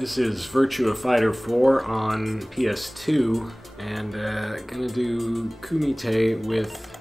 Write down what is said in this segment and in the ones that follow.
This is Virtua Fighter 4 on PS2, and uh, gonna do Kumite with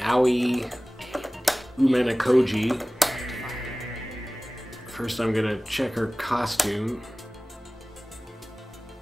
Aoi Umenokoji. First, I'm gonna check her costume.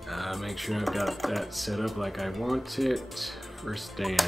Uh, make sure I've got that set up like I want it. First Dan.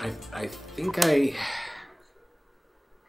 I I think I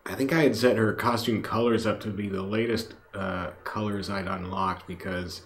I think I had set her costume colors up to be the latest uh, colors I'd unlocked because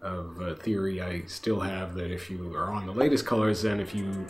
of a theory I still have that if you are on the latest colors, then if you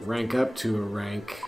rank up to a rank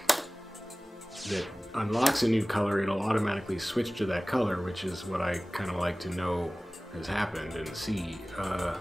that unlocks a new color, it'll automatically switch to that color, which is what I kind of like to know has happened and see. Uh,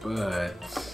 but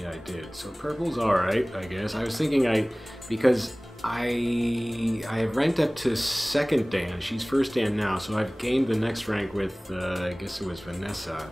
yeah, I did. So purple's alright, I guess. I was thinking I, because I I ranked up to second Dan. She's first Dan now, so I've gained the next rank with, uh, I guess it was Vanessa.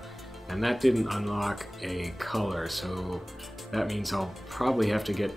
And that didn't unlock a color, so that means I'll probably have to get,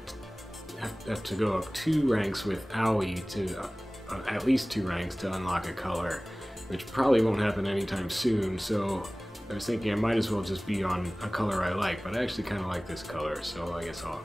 have, to go up two ranks with Aoi to, uh, at least two ranks to unlock a color, which probably won't happen anytime soon, so I was thinking I might as well just be on a color I like, but I actually kind of like this color, so I guess I'll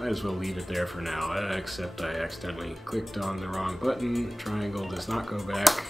might as well leave it there for now, except I accidentally clicked on the wrong button. Triangle does not go back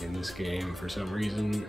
in this game for some reason.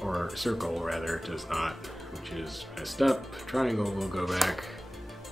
Or circle, rather, does not, which is messed up. Triangle will go back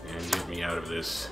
and get me out of this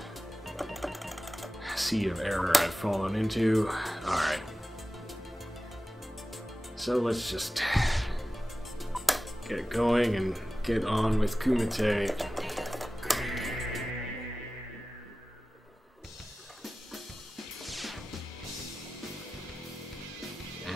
sea of error I've fallen into. Alright. So let's just get going and get on with Kumite.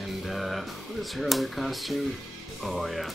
And, uh, what is her other costume? Oh, yeah.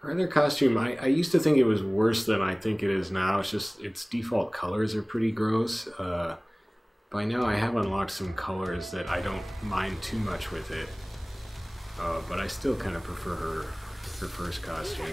Her other costume, I, I used to think it was worse than I think it is now. It's just, its default colors are pretty gross. Uh, by now I have unlocked some colors that I don't mind too much with it. Uh, but I still kind of prefer her, her first costume.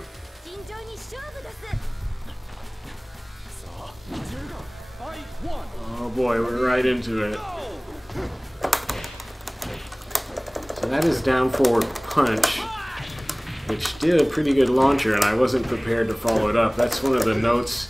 Oh boy, we're right into it. So that is down forward punch, which did a pretty good launcher, and I wasn't prepared to follow it up. That's one of the notes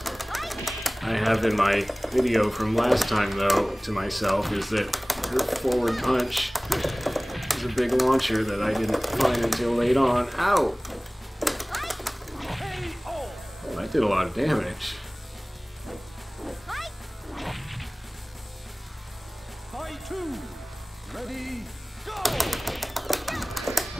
I have in my video from last time, though, to myself, is that her forward punch is a big launcher that I didn't find until late on. Ow! Well, that did a lot of damage.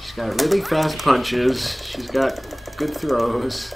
She's got really fast punches. She's got good throws.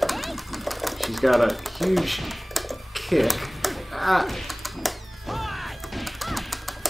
She's got a huge kick. Ah.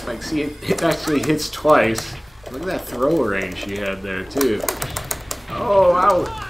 Like, see, it, it actually hits twice. Look at that throw range she had there, too. Oh, ow!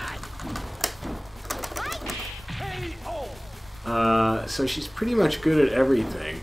Uh, so she's pretty much good at everything.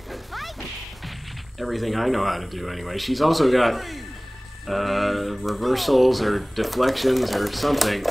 Everything I know how to do, anyway. She's also got uh, reversals or deflections or something,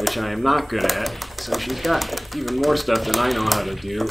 which I am not good at. So she's got even more stuff than I know how to do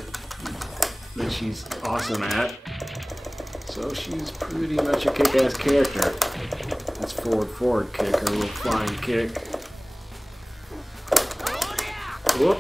that she's awesome at. So she's pretty much a kick-ass character. That's forward-forward kick, a little flying kick. Whoop.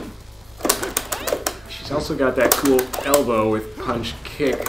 She's also got that cool elbow with punch kick,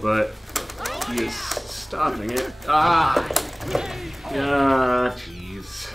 but he is stopping it. Ah! Ah, jeez.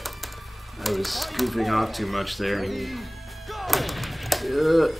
I was scooping off too much there. Ugh.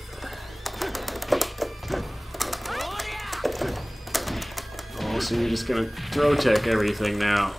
So you're just gonna throw tech everything now.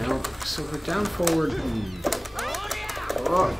Now, so for down forward. Oh.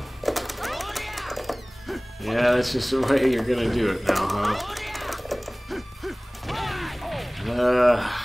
Yeah, that's just the way you're gonna do it now, huh? Uh.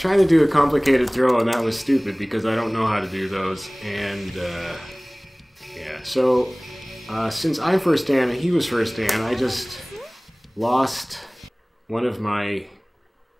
Trying to do a complicated throw and that was stupid because I don't know how to do those. And, uh, yeah, so uh, since I'm first Dan and he was first Dan, I just lost one of my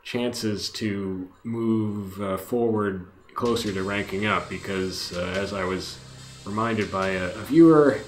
chances to move uh, forward closer to ranking up because, uh, as I was reminded by a, a viewer,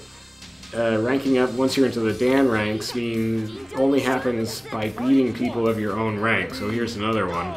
uh, ranking up once you're into the Dan ranks mean only happens by beating people of your own rank. So here's another one.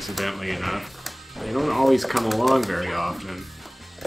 Coincidentally enough, they don't always come along very often,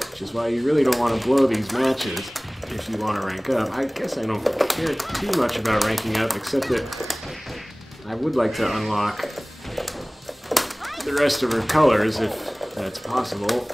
which is why you really don't want to blow these matches if you want to rank up. I guess I don't care too much about ranking up, except that I would like to unlock the rest of her colors, if that's possible.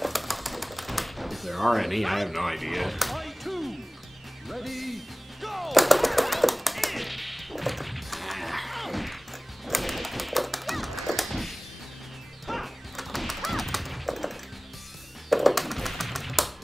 If there are any, I have no idea.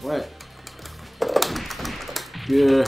What? Yeah.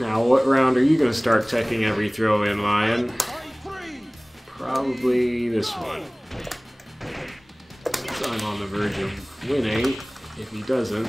Now, what round are you going to start checking every throw in, Lion? Probably this one. I'm on the verge of winning. If he doesn't,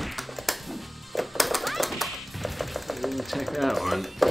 tech that one.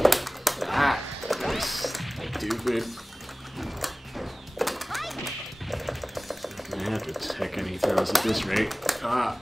This rate. Ah.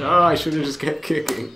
Oh, I should have just kept kicking.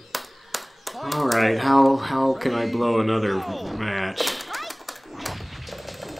Alright, how how can I blow another match?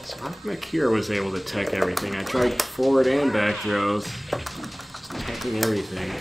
So Akira was able to tech everything? I tried forward and back throws. Just teching everything.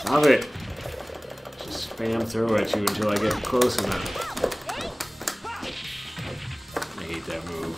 Stop it! spam throw at you until I get close enough. I hate that move.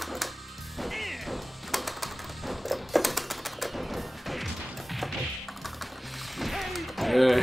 Uh.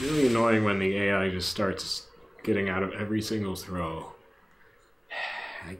Really annoying when the AI just starts getting out of every single throw.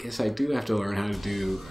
Guess I do have to learn how to do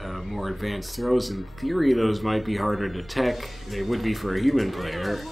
uh, more advanced throws. In theory, those might be harder to tech. They would be for a human player,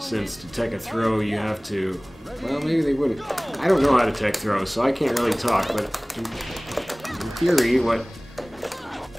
since to tech a throw, you have to. Well, maybe they wouldn't. I don't know how to tech throws, so I can't really talk. But in, in theory, what,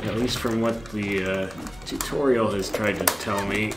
at least from what the uh, tutorial has tried to tell me,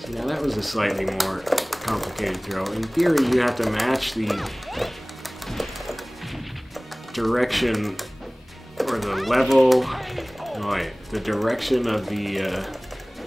See, now that was a slightly more complicated throw. In theory, you have to match the direction or the level. No, wait, the direction of the uh,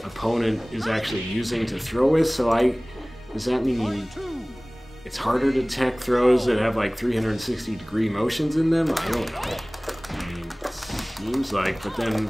opponent is actually using to throw with. So I, does that mean it's harder to tech throws that have like 360 degree motions in them? I don't know. I mean, it seems like, but then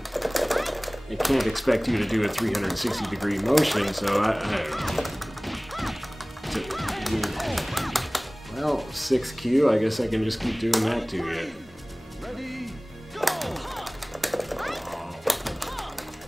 I can't expect you to do a 360 degree motion, so I, I don't know. 6Q, I guess I can just keep doing that to you.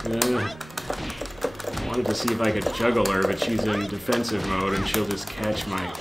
I wanted to see if I could juggle her, but she's in defensive mode and she'll just catch my...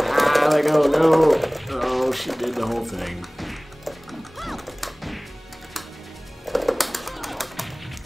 Ah, let go, no! Oh, she did the whole thing.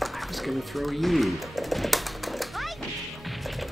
I was gonna throw you.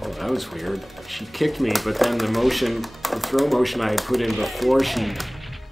Oh, that was weird. She kicked me, but then the motion, throw motion I had put in before she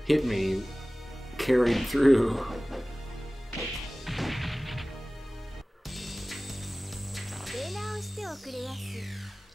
hit me carried through.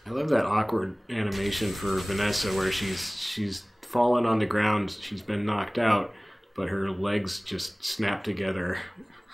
I love that awkward animation for Vanessa where she's she's fallen on the ground, she's been knocked out, but her legs just snap together.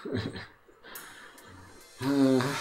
uh,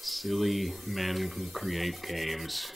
silly men who create games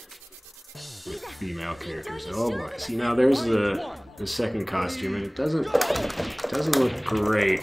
with female characters. Oh boy. See now there's the the second costume and it doesn't it doesn't look great.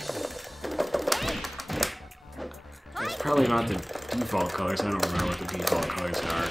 It's probably not the default colors. I don't remember what the default colors are.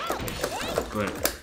But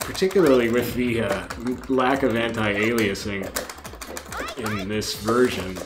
particularly with the uh, lack of anti-aliasing in this version,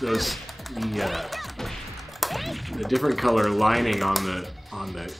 those the uh, different color lining on the on the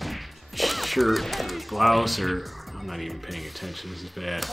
shirt or blouse or I'm not even paying attention. This is bad.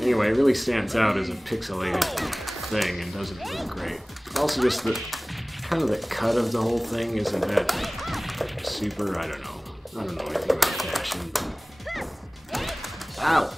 Anyway, it really stands out as a pixelated thing and doesn't look great. Also, just the kind of the cut of the whole thing isn't that super. I don't know. I don't know anything about fashion. Ow!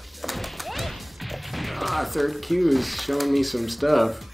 Ah, third kyu is showing me some stuff.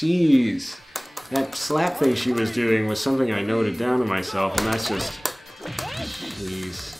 Jeez. That slap face she was doing was something I noted down to myself, and that's just... Jeez.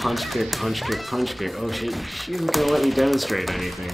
Punch kick, punch kick, punch kick. Oh, she, she isn't gonna let me demonstrate anything.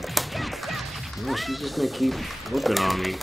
No, she's just gonna keep whooping on me.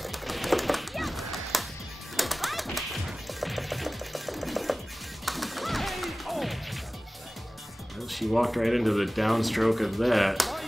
Well, she walked right into the downstroke of that.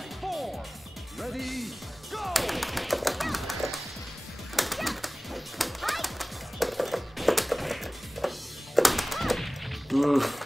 Oof.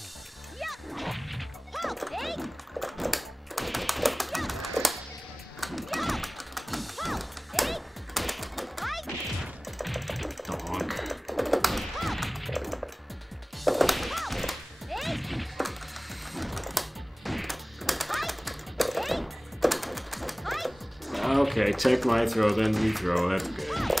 Take my throw, then you throw. That's good.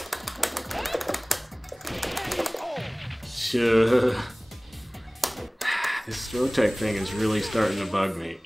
Sure. This throw tech thing is really starting to bug me.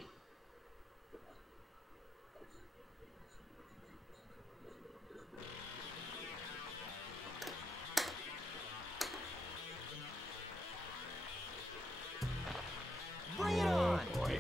Oh on! boy.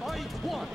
Fight one.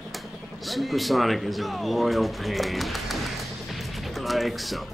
Supersonic is a royal pain. Like so.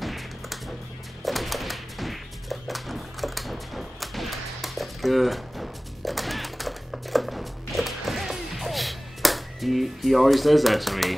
Good. He, he always does that to me.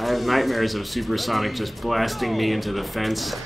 I have nightmares of Supersonic just blasting me into the fence,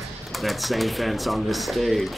that same fence on this stage.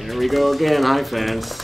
Here we go again, hi fence.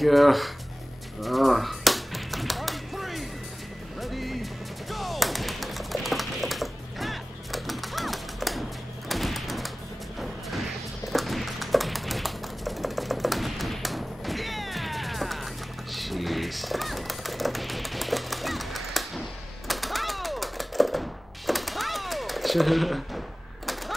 Gah. Uh, Ugh.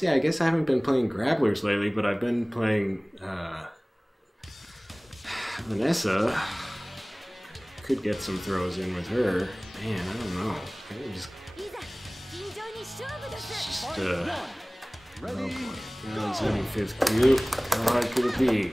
Yeah, I guess I haven't been playing Grabblers lately, but I've been playing uh, Vanessa. Could get some throws in with her. Man, I don't know. I just, just uh, oh boy. Now he's having fifth kyu. How hard could it be?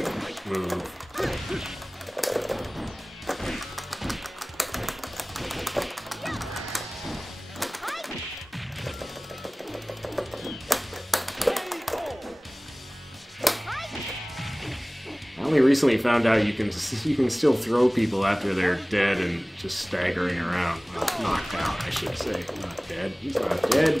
Recently found out you can you can still throw people after they're dead and just staggering around. Well, knocked out, I should say. Not dead. He's not dead.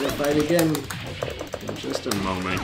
We'll fight again in just a moment.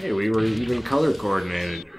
Hey, we were even color coordinated.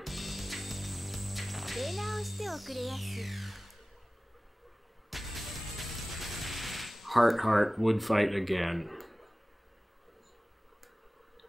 Heart, heart, would fight again.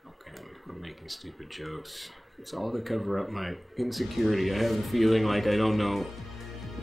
Okay, I'm making stupid jokes. It's all to cover up my insecurity. I have a feeling like I don't know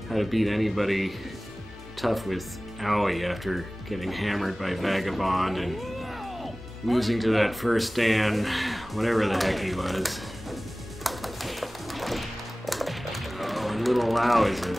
how to beat anybody tough with Aoi after getting hammered by Vagabond and losing to that first Dan, whatever the heck he was. Oh, and little Lau is a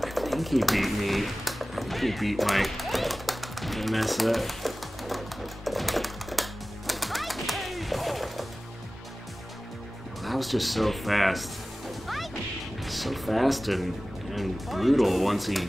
I think he beat me. I think he beat my up. That was just so fast. So fast and, and brutal once he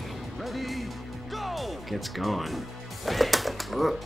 gets going. Oh.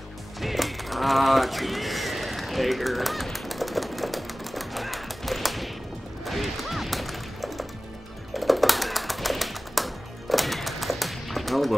Ah, jeez.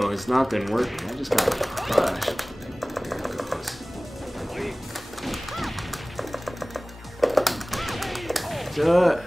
My not been working. I just got crushed. There it goes. Duh.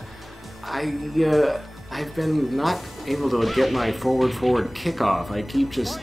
I, uh, I've been not able to get my forward-forward kickoff. I keep just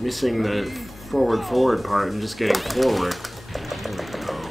missing the forward forward part and just getting forward. There we go.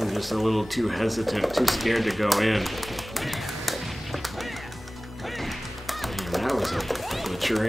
I'm just a little too hesitant, too scared to go in. Ooh.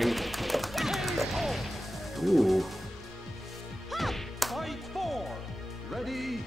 Ready!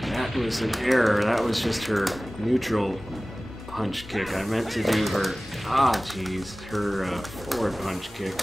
That was an error. That was just her neutral punch kick. I meant to do her. Ah, jeez. Her uh, forward punch kick.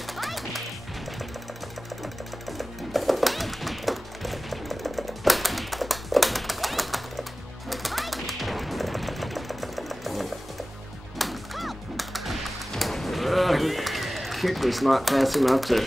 Not fast enough to.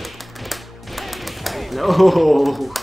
No!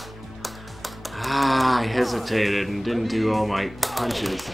Ah, I hesitated and didn't do all my punches.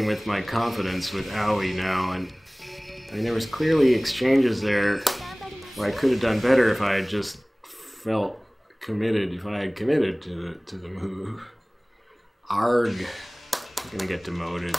with my confidence with Aoi now, and I mean, there was clearly exchanges there where I could have done better if I had just felt committed, if I had committed to the, to the move. Arg, I'm gonna get demoted.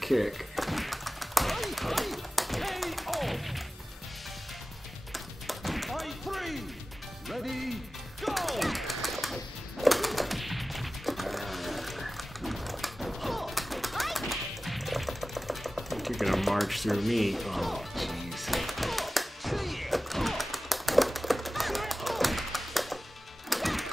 Kick. You're gonna march through me. Oh, jeez.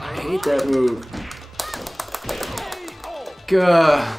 I hate that move. Gah. Uh,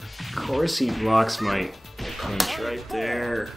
of course he blocks my punch right there.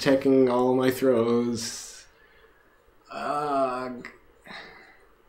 checking all my throws. Uh,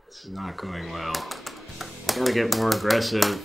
this is not going well. I gotta get more aggressive.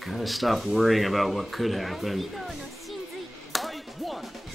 Gotta stop worrying about what could happen.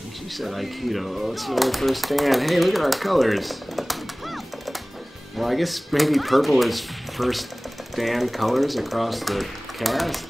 And she said Aikido. Oh, Let's roll first stand. Hey, look at our colors. Well, I guess maybe purple is first stand colors across the cast.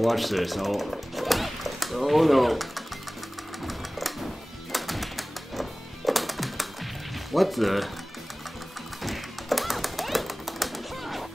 Watch this. I'll. Oh no. What the?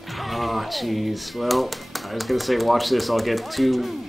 Ah, jeez. Well, I was gonna say watch this. I'll get two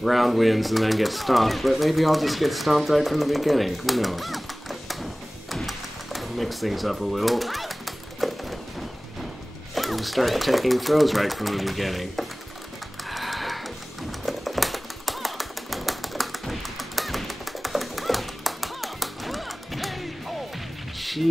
round wins and then get stomped, but maybe I'll just get stomped right from the beginning. Who knows? I'll mix things up a little. We'll start taking throws right from the beginning.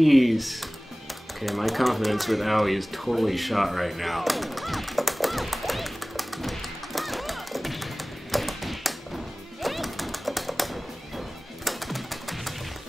Jeez. Okay, my confidence with Aoi is totally shot right now.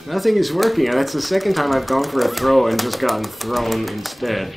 Nothing is working. And that's the second time I've gone for a throw and just gotten thrown instead.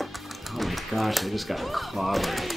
Oh my gosh, I just got clobbered.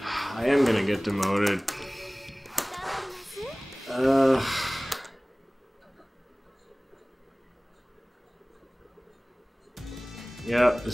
I am gonna get demoted.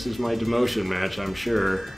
This is my demotion match, I'm sure.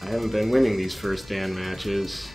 I haven't been winning these first dan matches.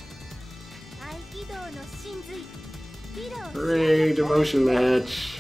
Hooray, demotion match!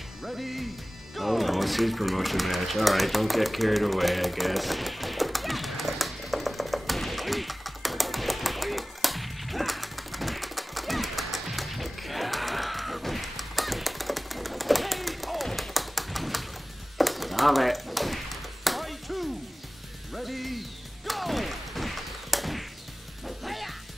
Oh no, it's his promotion match. Alright, don't get carried away, I guess.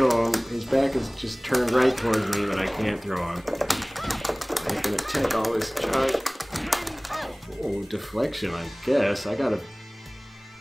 throw him. His back is just turned right towards me, but I can't throw him. I can attack all this charge. Oh, deflection, I guess. I gotta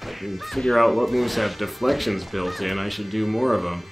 I can figure out what moves have deflections built in. I should do more of them.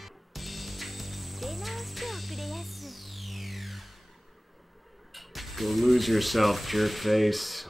Go lose yourself, jerk face.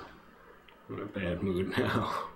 I'm in a bad mood now.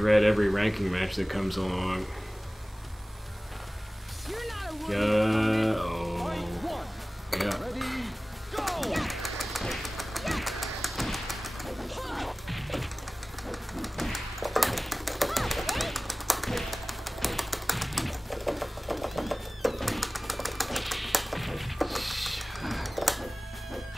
Dread every ranking match that comes along.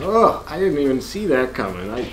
Oh, I didn't even see that coming. I,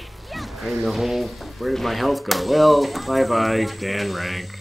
I in the whole, Where did my health go? Well, bye-bye, Dan Rank.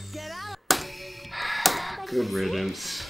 Good riddance.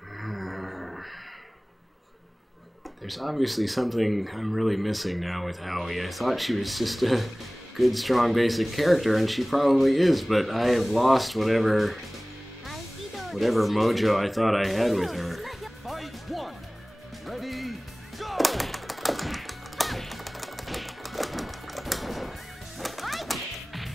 There's obviously something I'm really missing now with Howie. I thought she was just a good, strong, basic character, and she probably is, but I have lost whatever whatever mojo I thought I had with her.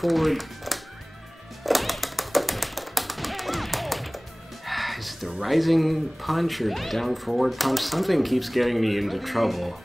Forward. Is it the rising punch or down forward punch? Something keeps getting me into trouble.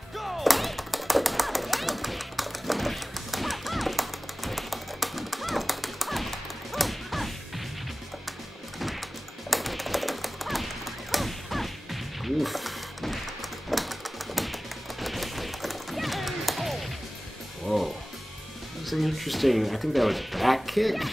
I think that was back kick.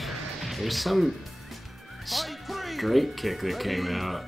There's some straight kick that came out.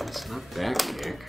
It's not back kick.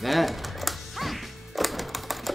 That.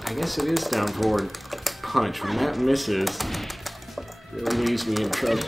I guess it is down forward punch. When that misses, it leaves me in trouble.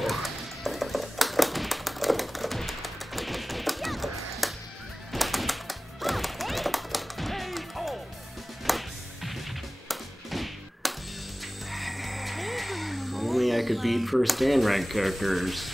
Beat first and rank characters.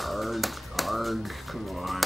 Arg, arg, come on.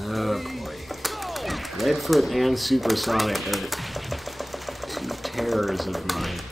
Oh boy. Redfoot and Supersonic are two terrors of mine.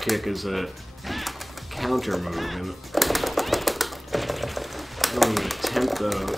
Kick is a counter move, and I don't even attempt those.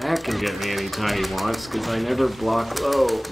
That can get me anytime he wants, because I never block low.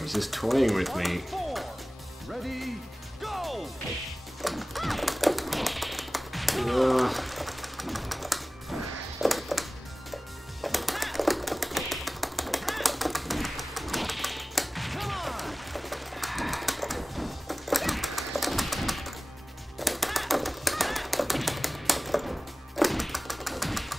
He's just toying with me.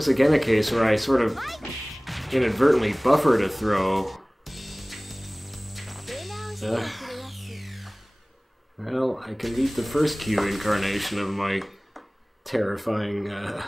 was again a case where I sort of inadvertently buffered a throw. Uh, well, I can beat the first kyu incarnation of my terrifying uh,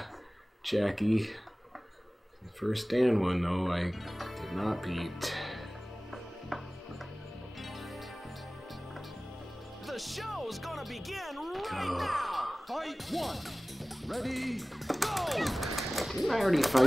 Jackie. The first Dan one, though, I did not beat.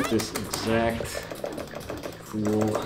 Fight this exact fool?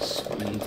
Sweet.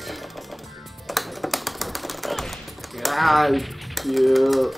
Yeah.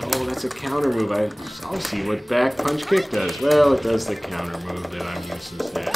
Oh, that's a counter move. I, I'll see what back punch kick does. Well, it does the counter move that I'm useless at.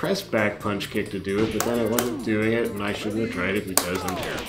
Press back punch kick to do it, but then I wasn't doing it, and I shouldn't have tried it because I'm terrible.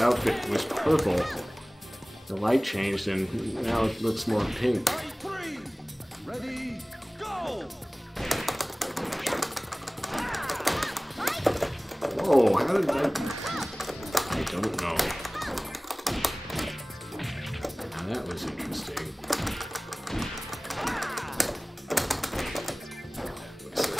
Outfit was purple. The light changed, and now it looks more pink.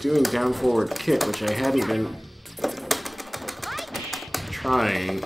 Doing down forward kick, which I hadn't been trying.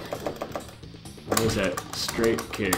What was that? Straight kick.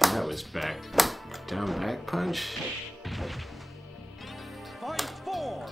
That was back. Down back punch? Fight four.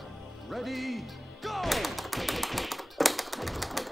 Ready, go!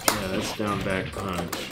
Yeah, that's down back punch.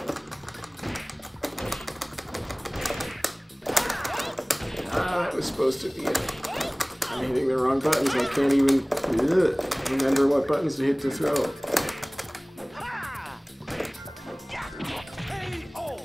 Ah, that was supposed to be it. I'm hitting the wrong buttons. I can't even ugh, remember what buttons to hit to throw.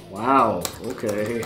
Wow, okay.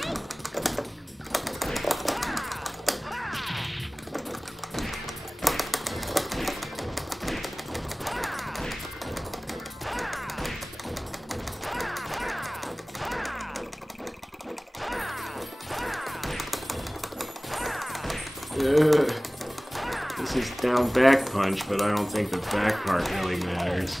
But I don't think the back part really matters.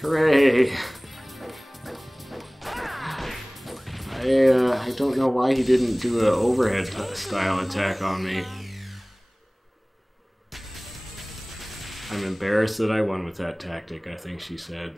Hooray! I, uh, I don't know why he didn't do an overhead style attack on me. I'm embarrassed that I won with that tactic, I think she said.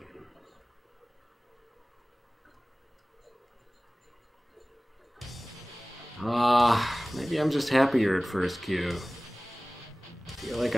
Ah, maybe I'm just happier at first kyu.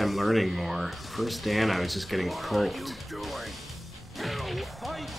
I feel like I'm learning more. First Dan, I was just getting poked. Fight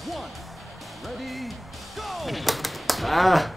one. Ready, go! Ah!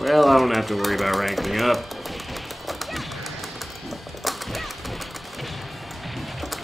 Well, I don't have to worry about ranking up.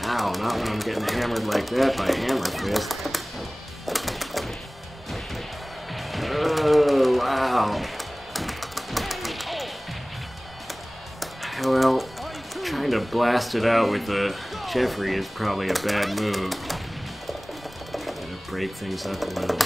Ow, not when I'm getting hammered like that by Hammer Fist. It out with the Jeffry is probably a bad move. Gotta break things up a little.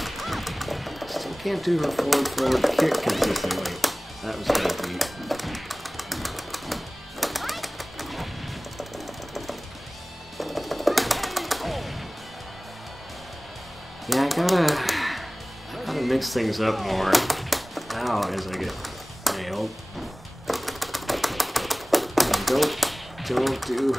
Still can't do her forward forward kick consistently. That was gotta beat. Yeah, I gotta, gotta mix things up more. Now as I get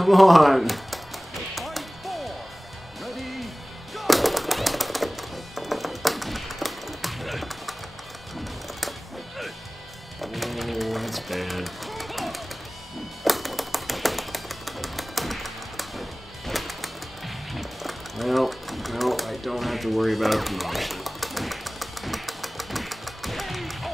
come on.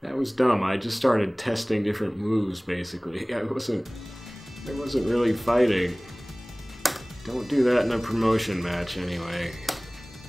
That was dumb. I just started testing different moves, basically. I wasn't... I wasn't really fighting. Don't do that in a promotion match, anyway.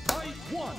Fight one.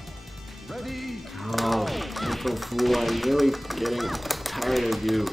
Ready? Oh, April Fool, I'm really getting tired of you.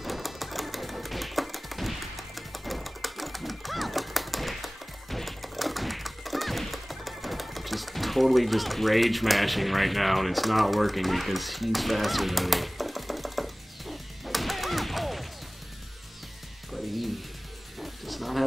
Just totally just rage mashing right now, and it's not working because he's faster than me.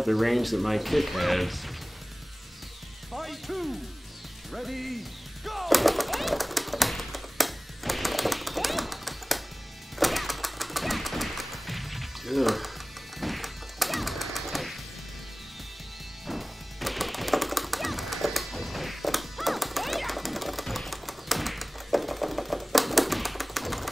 Have the range that my kick has.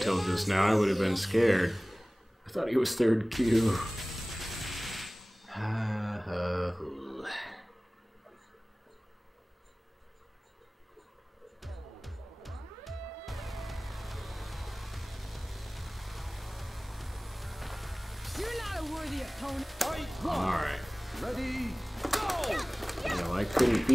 Until just now. I would have been scared. I thought he was third Q.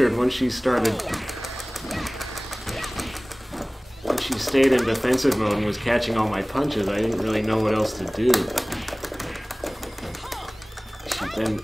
flustered when she started. When she stayed in defensive mode and was catching all my punches, I didn't really know what else to do. She'd been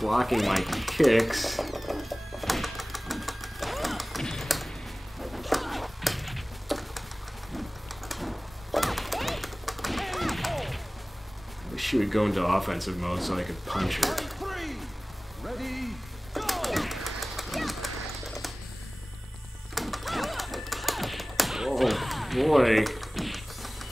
blocking my kicks. She would go into offensive mode so I could punch her.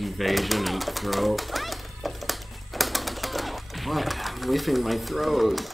Range evasion and throw. What? I'm whiffing my throws.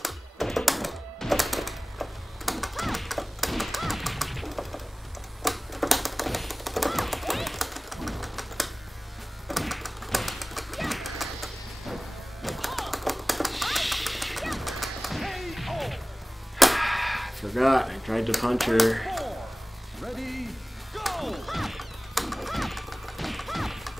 Forgot. I tried to punch her.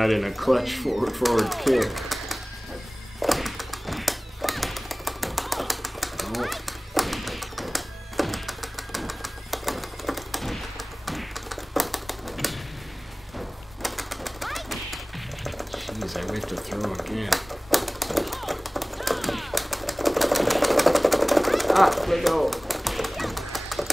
Got in a clutch forward forward kick.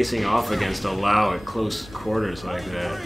Facing off against a Lau at close quarters like that.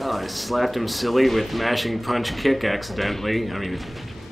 I slapped him silly with mashing punch kick accidentally. I mean,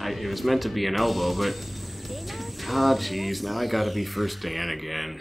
I, it was meant to be an elbow, but... Ah, jeez, now I gotta be first Dan again.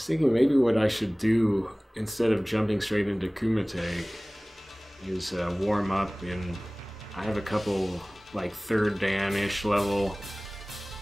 Was thinking maybe what I should do, instead of jumping straight into Kumite, is uh, warm up in... I have a couple, like, third Dan-ish level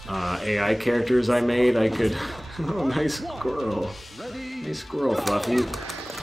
uh, AI characters I made. I could... oh, nice squirrel. Nice squirrel, Fluffy.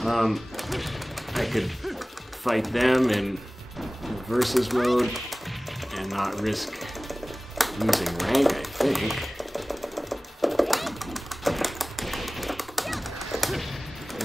Um, I could fight them in versus mode and not risk losing rank, I think.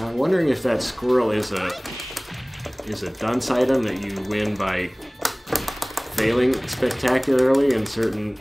Now, I'm wondering if that squirrel is a is a dunce item that you win by failing spectacularly in certain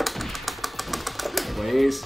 ways.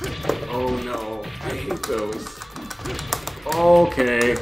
Oh no, I hate those. Okay.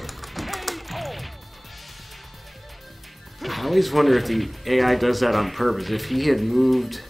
I always wonder if the AI does that on purpose. If he had moved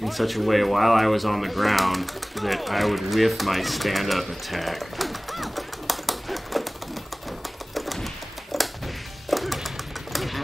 in such a way while I was on the ground that I would whiff my stand-up attack.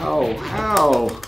How? How?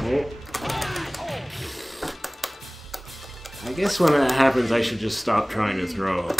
Oh. I guess when that happens, I should just stop trying to throw.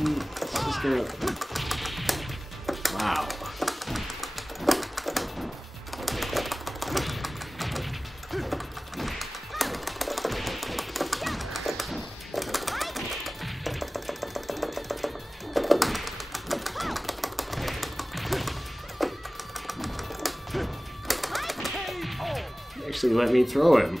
Me throw him.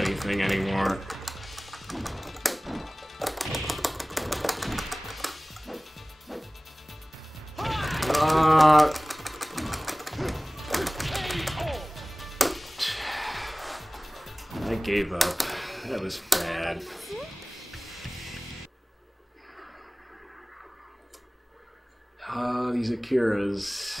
Akiras.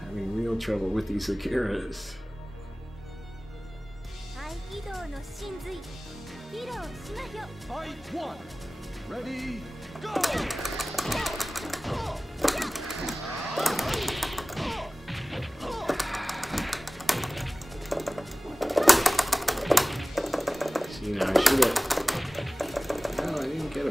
Having real trouble with these Akiras. Fight one! Ready, go!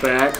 Back.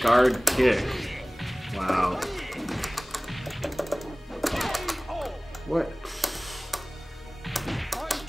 Guard kick. Wow. What?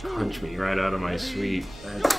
Punch me right out of my suite. That's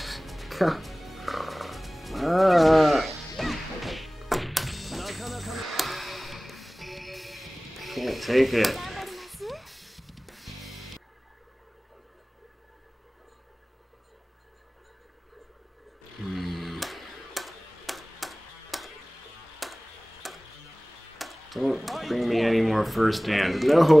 first Dan. No!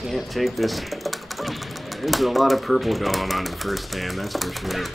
Can't take this. There's a lot of purple going on in first Dan, that's for sure.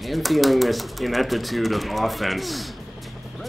I am feeling this ineptitude of offense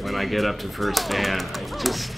when I get up to first Dan. I just.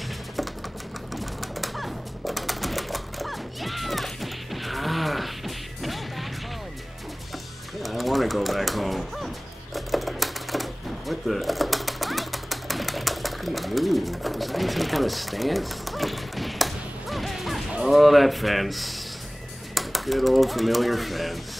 Good old familiar fence.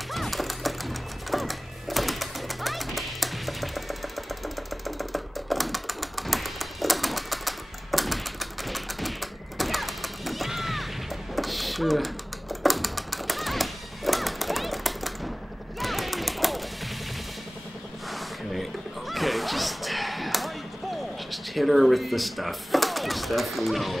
Stuff. The stuff we know.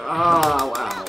Ah, wow.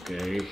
Okay.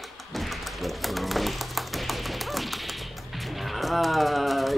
Ah.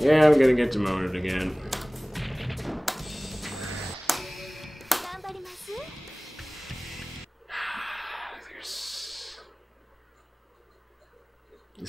Yeah, I'm gonna get demoted again.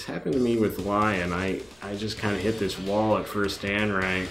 This happened to me with Lion. I, I just kind of hit this wall at first Dan rank.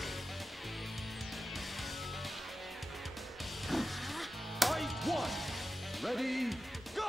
Fight. Ready, go!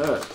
Ugh.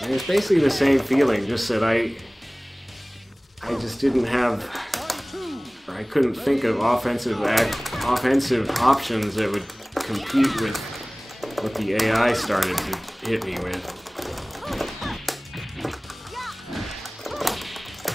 And it's basically the same feeling, just that I didn't have or I couldn't think of offensive act, offensive options that would compete with what the AI started to hit me with.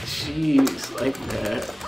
Jeez, like that.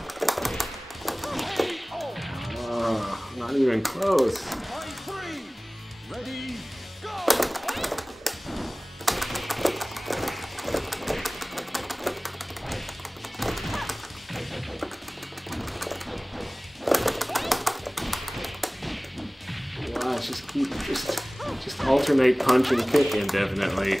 Punch and kick indefinitely.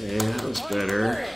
Okay, that was better.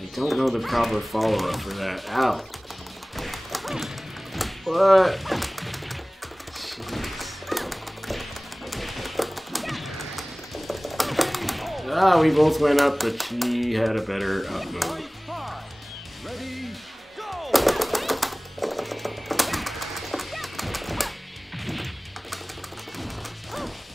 I don't know the proper follow-up for that. Ow. What? Jeez. Ah, we both went up, but she had a better up move.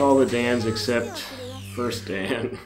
All the Dans except first Dan.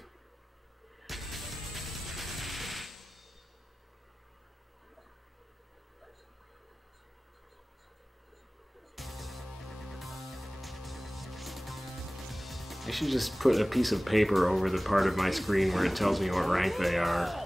I should just put a piece of paper over the part of my screen where it tells me what rank they are.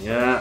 Yeah.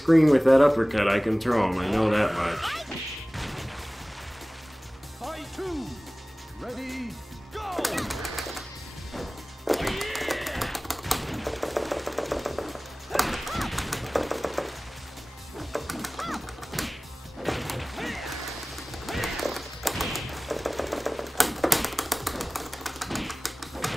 Scream with that uppercut, I can throw them. I know that much.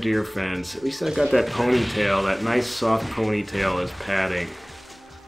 Dear fence. At least I got that ponytail, that nice soft ponytail as padding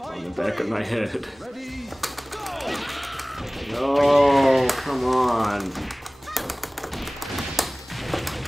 on the back of my head. No, come on.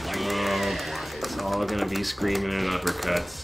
Oh boy, it's all gonna be screaming and uppercuts.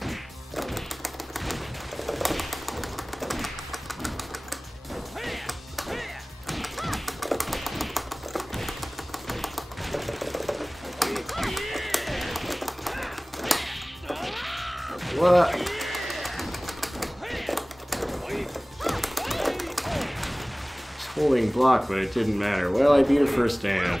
But it didn't matter. Well, I beat her first Dan.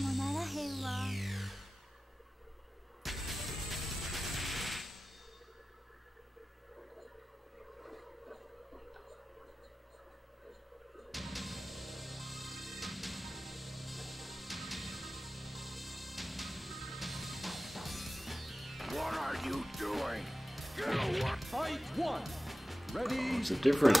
Different,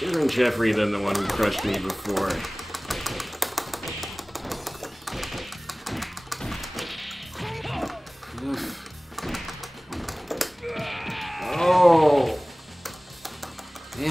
different Jeffry than the one who crushed me before. Oh!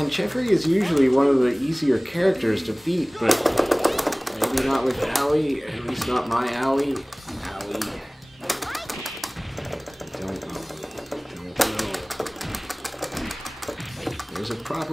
Jeffry is usually one of the easier characters to beat, but maybe not with Aoi, at least not my Aoi.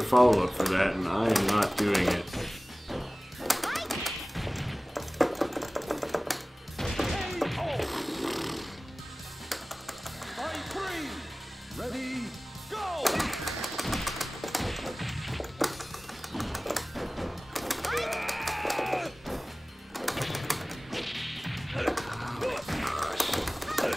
Follow-up for that, and I am not doing it.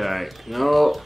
guy. No.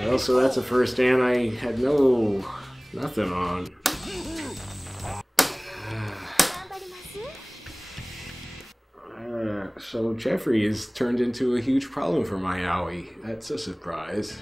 Well, so that's the first and I had no... nothing on. Uh, so Jeffry is turned into a huge problem for my Aoi. That's a surprise.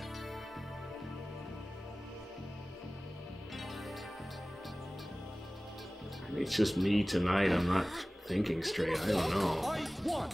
It's just me tonight, I'm not thinking straight, I don't know.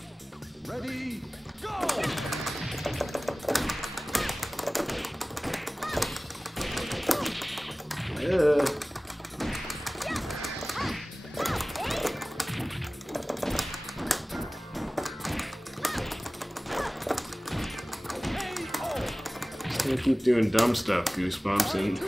Keep doing dumb stuff, Goosebumps, and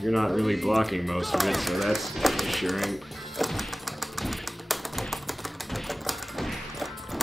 you're not really blocking most of it, so that's reassuring.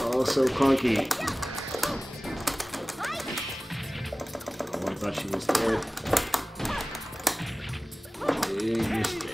Oh, so clunky. Oh, I thought she was dead. Big mistake.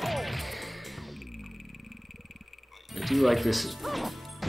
I do like this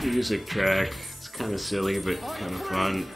music track. It's kind of silly, but kind of fun.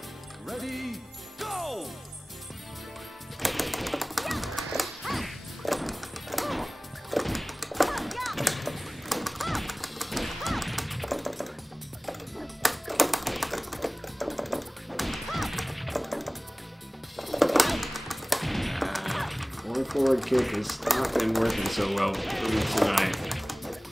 so well tonight.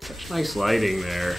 Such nice lighting there.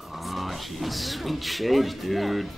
Ah, jeez, sweet shades, dude.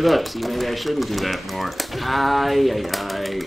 Stood up. See, maybe I shouldn't do that more. Aye, aye, aye.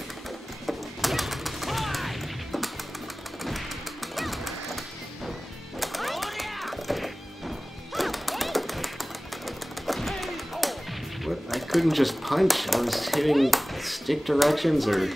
What? I couldn't just punch. I was hitting stick directions, or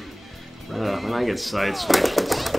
uh, when I get side switched, it's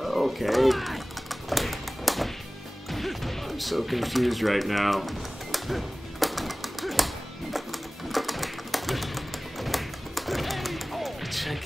okay. I'm so confused right now.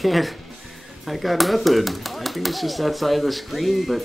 Can't. I got nothing. I think it's just that side of the screen, but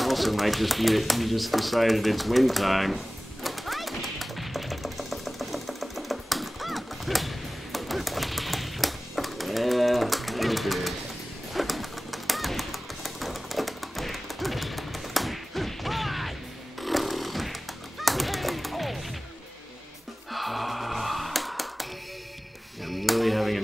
also might just be that you just decided it's win time.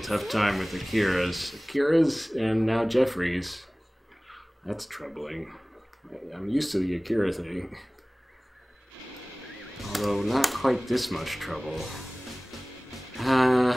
Tough time with Akira's. Akira's and now Jeffry's. That's troubling. I'm used to the Akira thing. Although not quite this much trouble. Uh,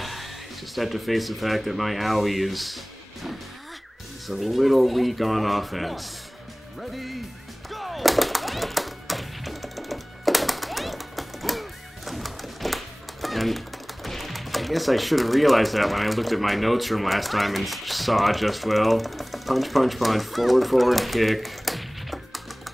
just have to face the fact that my Aoi is, is a little weak on offense. Ready, guess I should have realized that when I looked at my notes from last time and saw just, well, punch, punch, punch, forward, forward, kick,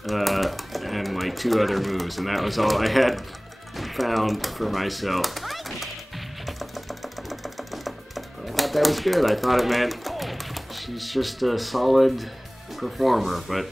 uh, and like two other moves, and that was all I had found for myself. But I thought that was good. I thought it meant she's just a solid performer, but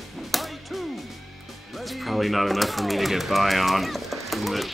it's probably not enough for me to get by on in the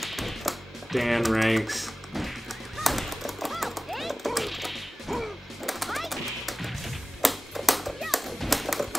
Dan ranks.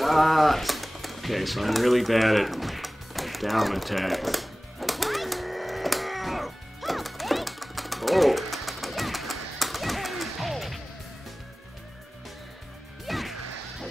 Okay, so I'm really bad at down attacks. Oh!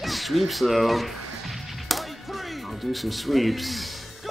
Sweeps though. I'll do some sweeps.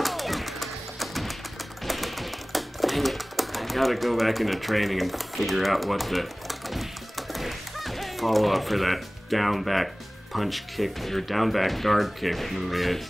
Dang it. I gotta go back into training and figure out what the follow up for that down back punch kick or down back guard kick move is.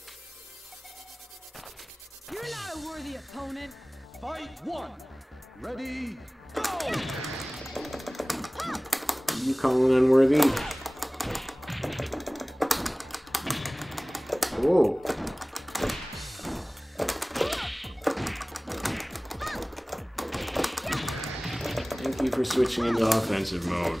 Mode.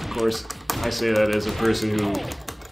Of course, I say that as a person who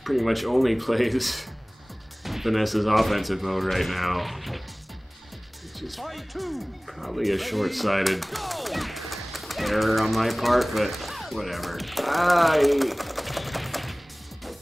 pretty much only plays Vanessa's offensive mode right now. Which is probably a short-sighted error on my part, but whatever. I,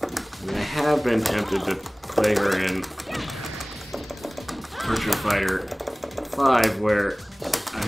I, I have been tempted to play her in Virtua Fighter 5, where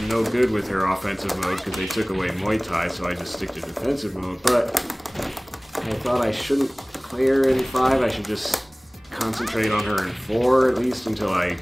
I'm no good with her offensive mode because they took away Muay Thai, so I just stick to defensive mode. But I thought I shouldn't play her in 5, I should just concentrate on her in 4 at least until I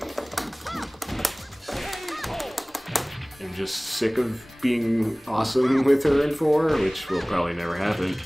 am just sick of being awesome with her in 4, which will probably never happen.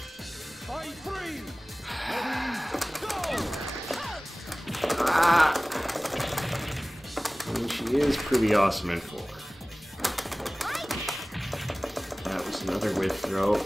Ah! I mean, she is pretty awesome in 4. Another whiff throw.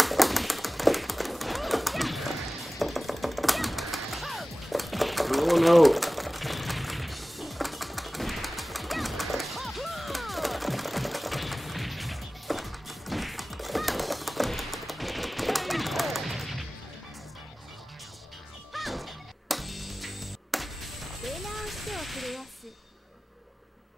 Oh no!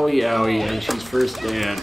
Owie owie, and she's first Dan.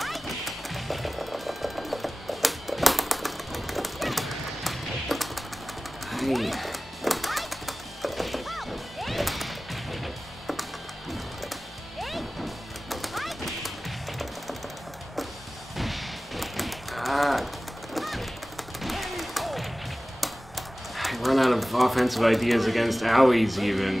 Offensive ideas against Aois even.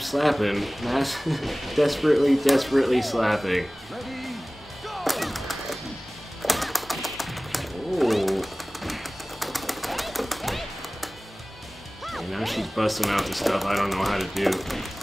Slapping. Mass desperately, desperately slapping. Oh. Now she's busting out the stuff I don't know how to do.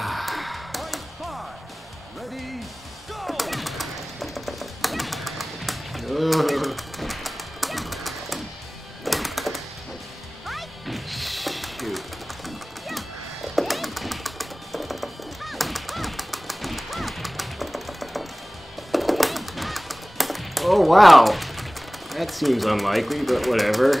unlikely, but whatever.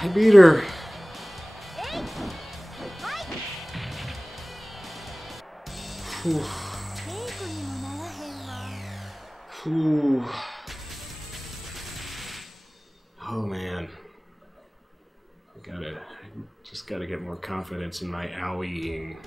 I beat her. Whew. Whew. Oh man. I gotta, I just gotta get more confidence in my owieing.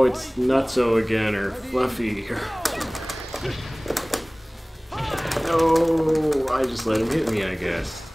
Oh it's Nutso again, or Fluffy. No, I just let him hit me, I guess.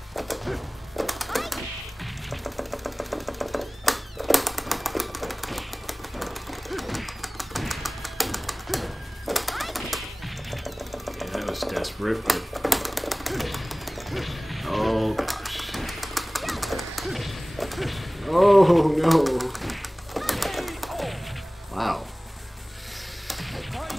Desperate,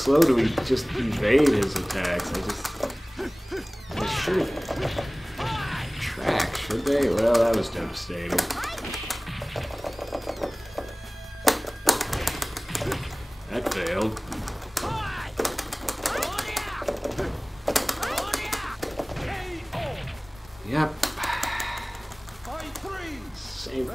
slow to e- just evade his attacks. I just, I should track, should they? Well, that was devastating.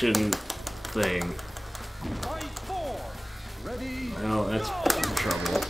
Deflection thing. Well, that's trouble.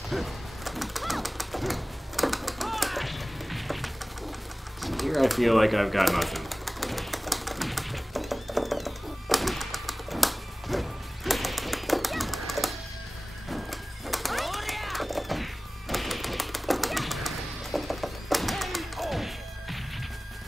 So here I feel like I've got nothing.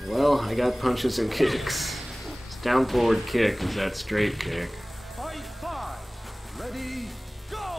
Well, I got punches and kicks. Down forward kick is that straight kick. fight five! Ready, go!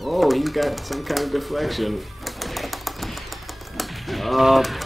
Oh, he's got some kind of deflection. Oh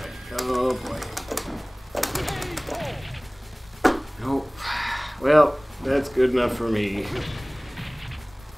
good enough for me.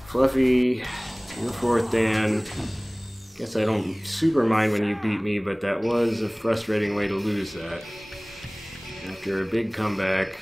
Fluffy, you're fourth, Dan. Guess I don't super mind when you beat me, but that was a frustrating way to lose that. After a big comeback,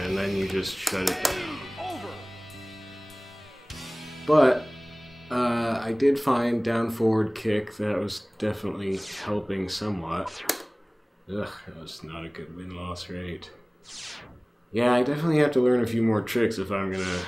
and then you just shut it down. But uh, I did find down forward kick that was definitely helping somewhat. Ugh, that was not a good win loss rate. Yeah, I definitely have to learn a few more tricks if I'm gonna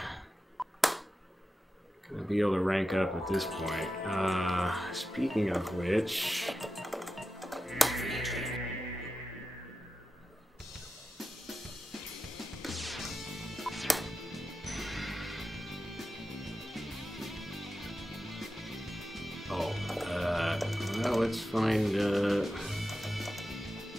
gonna be able to rank up at this point. Uh, speaking of which.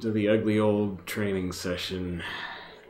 To the ugly old training session,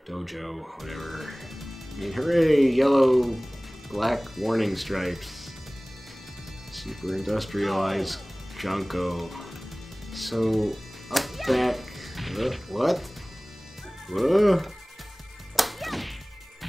dojo, whatever. I mean, hooray, yellow, black warning stripes. Super industrialized Junko. So, up back. Uh, what? Whoa.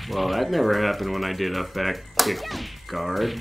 Well, that never happened when I did up back kick guard.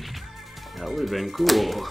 That would have been cool.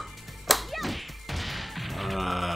Uh,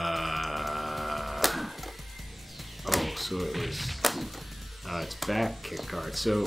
back kick guard. So,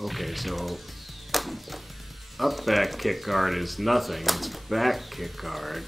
okay, so up back kick guard is nothing. It's back kick guard.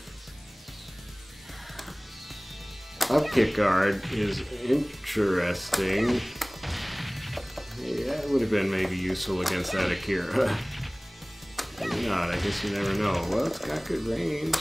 Up kick guard is interesting. Yeah, it would have been maybe useful against that Akira. Maybe not, I guess you never know. Well, it's got good range.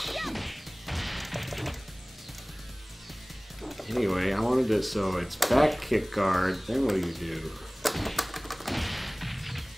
Anyway, I wanted it so it's back kick guard, then what do you do?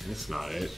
That's not it.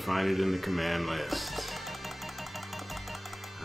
Find it in the command list.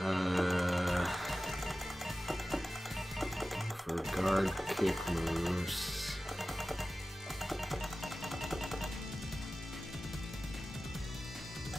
Uh, for guard kick moves.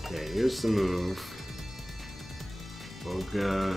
Okay, here's the move. Boga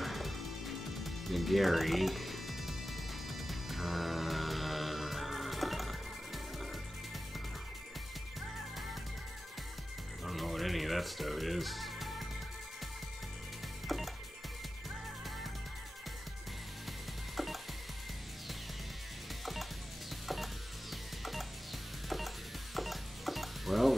Nagari.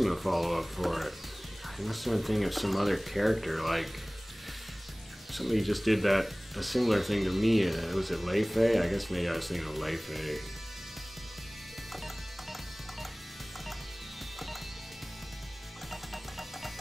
Isn't follow-up for it. I must have been thinking of some other character, like somebody just did that a similar thing to me. Uh, was it Lei Fei? I guess maybe I was thinking of Lei Fei.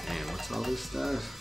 Man, what's all this stuff?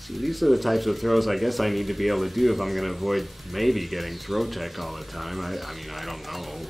See, these are the types of throws I guess I need to be able to do if I'm going to avoid maybe getting throw tech all the time. I, I mean, I don't know.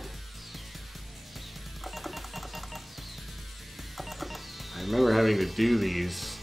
I remember having to do these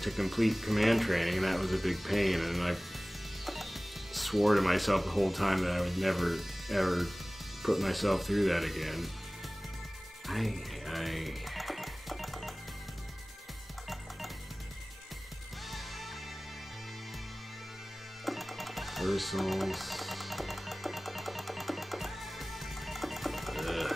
to complete command training, and that was a big pain, and I swore to myself the whole time that I would never, ever put myself through that again. I, I... Reversals.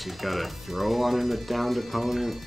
She's got a throw on an downed opponent.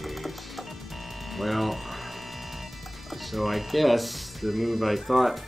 Jeez. Well, so I guess the move I thought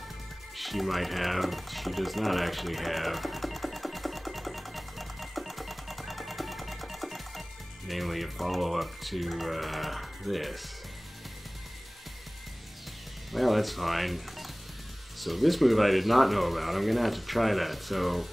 she might have, she does not actually have. Namely, a follow-up to uh, this. Well, that's fine. So this move I did not know about. I'm gonna have to try that. So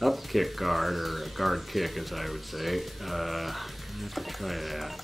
up kick guard, or a guard kick as I would say. Uh, gonna have to try that.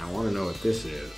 I want to know what this is.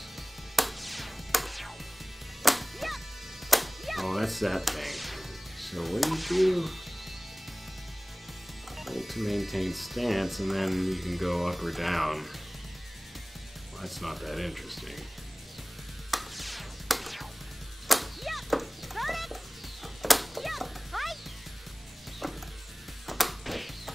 Oh, that's that thing. So what do you do? Hold to maintain stance, and then you can go up or down. Well, that's not that interesting.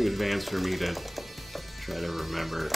Too advanced for me to try to remember.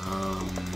Um.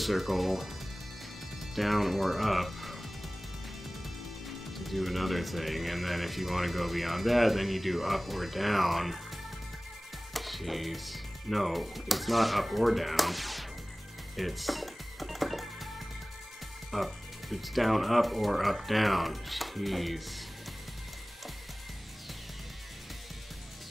Circle down or up to do another thing, and then if you want to go beyond that, then you do up or down. Jeez. No, it's not up or down. It's up. It's down, up, or up, down. Jeez.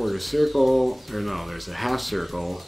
Quarter circle, or no, there's a half circle,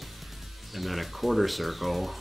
and then a quarter circle,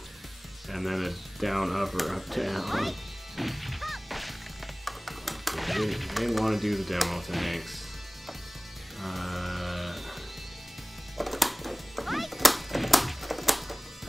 and then a down, up, or up, down. I didn't, want to do the demo, thanks. Uh,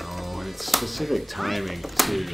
oh, and it's specific timing too.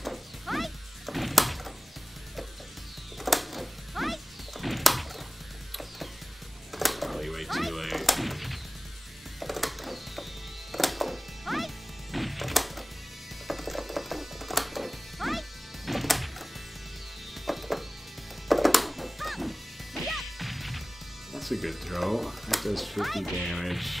That's a good throw. That does 50 damage.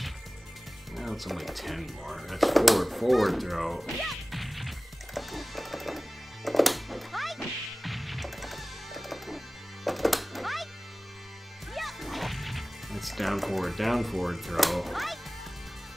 Now it's only 10 more. That's forward, forward throw. That's down, forward, down, forward throw.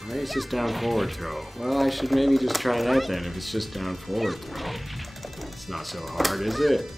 Maybe it's just down, forward throw. Well, I should maybe just try that then, if it's just down, forward throw. It's not so hard, is it?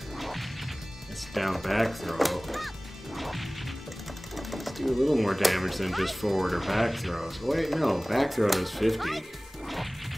It's down, back throw. Do a little more damage than just forward or back throws. Wait, no, back throw does 50.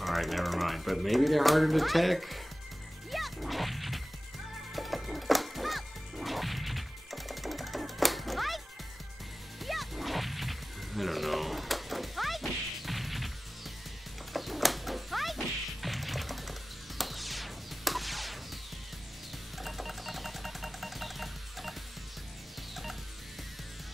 Alright, never mind. But maybe they're harder to tech?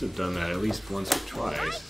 Must have done that at least once or twice.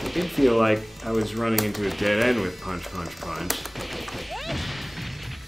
I did feel like I was running into a dead end with punch, punch, punch.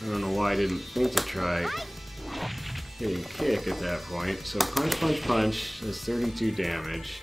I don't know why I didn't think to try hitting kick at that point. So punch, punch, punch, that's 32 damage.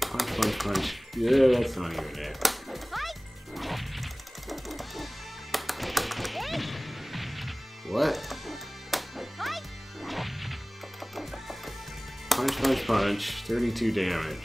Punch, punch, punch. Yeah, that's not even it. Punch, punch, 32 damage.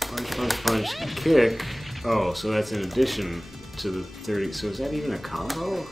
Punch, punch, punch, kick. Oh, so that's in addition to the 30. So is that even a combo?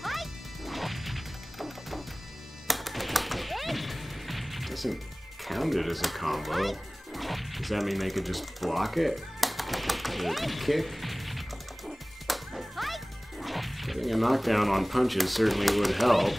Doesn't count it as a combo. Does that mean they could just block it? Kick? Getting a knockdown on punches certainly would help.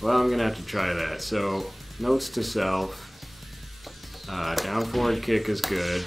Well, I'm gonna have to try that. So, notes to self. Uh, down forward kick is good.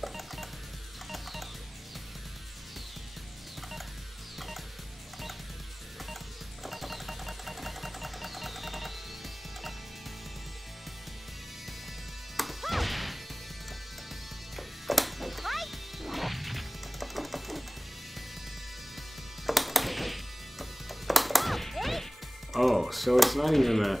Oh, so it's not even that.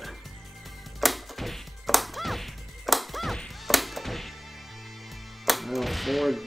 Well, forward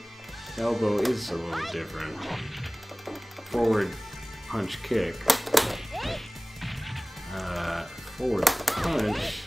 elbow is a little different. Forward punch kick. Uh, forward punch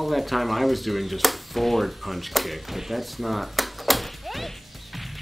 all that time I was doing just forward punch kick, but that's not.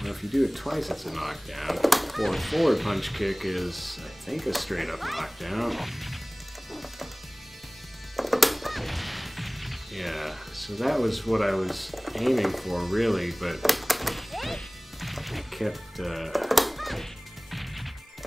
Well, if you do it twice, it's a knockdown. Forward forward punch kick is, I think, a straight up knockdown. Yeah, so that was what I was aiming for, really, but I kept uh,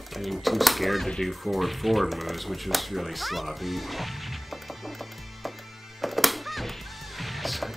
getting too scared to do forward forward moves, which was really sloppy.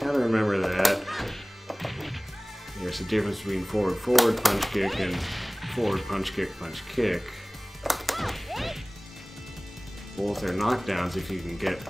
Gotta remember that. There's a difference between forward forward punch kick and forward punch kick punch kick. Both are knockdowns if you can get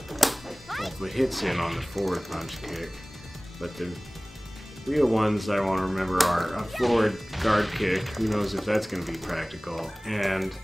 the hits in on the forward punch kick. But the real ones I want to remember are a forward guard kick, who knows if that's going to be practical, and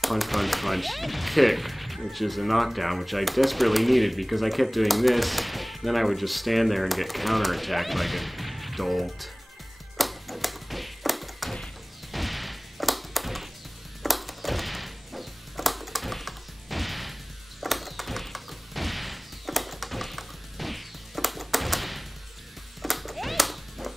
punch punch punch kick, which is a knockdown, which I desperately needed because I kept doing this, then I would just stand there and get counterattacked like a dolt.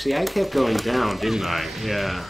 Actually, I kept going down, didn't I? Yeah.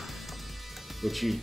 Which you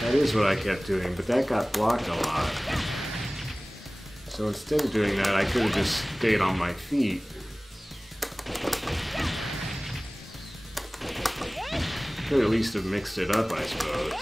That is what I kept doing, but that got blocked a lot. So instead of doing that, I could have just stayed on my feet. Could at least have mixed it up, I suppose.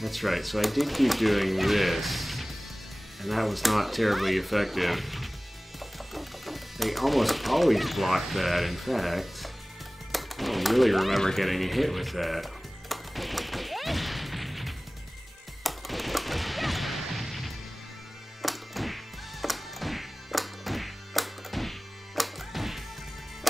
That's right, so I did keep doing this, and that was not terribly effective. They almost always block that, in fact. I don't really remember getting a hit with that.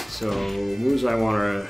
So moves I want to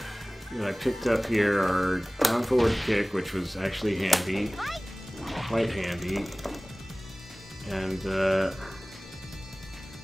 that I picked up here are down forward kick, which was actually handy, quite handy, and uh,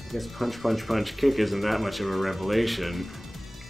I guess punch, punch, punch, kick isn't that much of a revelation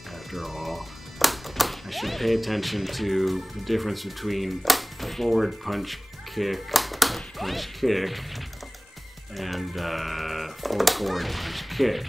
after all. I should pay attention to the difference between forward punch, kick, punch, kick, and uh, forward, forward, punch, kick.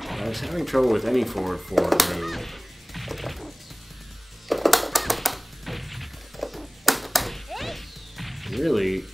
I was having trouble with any forward forward move. Really,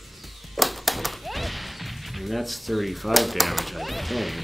mean, that's 35 damage, I think.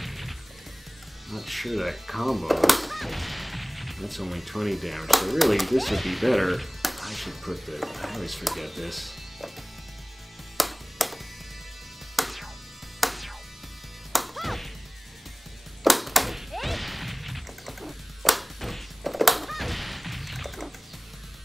Not sure that combo. That's only 20 damage, so really, this would be better. I should put the... I always forget this.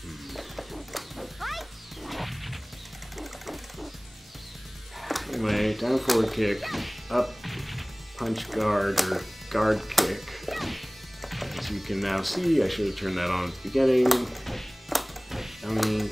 Hmm. Anyway, down forward kick, up punch guard or guard kick. You can now see, I should have turned that on at the beginning. I mean...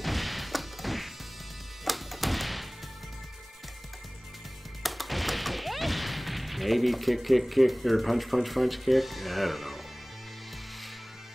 Maybe kick, kick, kick, or punch, punch, punch, kick. I don't know.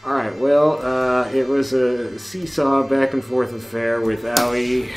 Alright, well, uh, it was a seesaw back and forth affair with Aoi.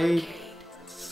I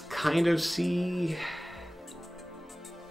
kind of see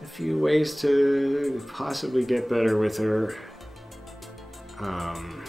a few ways to possibly get better with her. Um,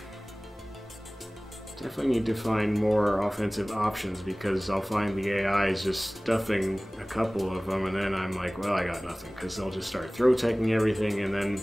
definitely need to find more offensive options because I'll find the AI is just stuffing a couple of them, and then I'm like, well, I got nothing because they'll just start throw teching everything, and then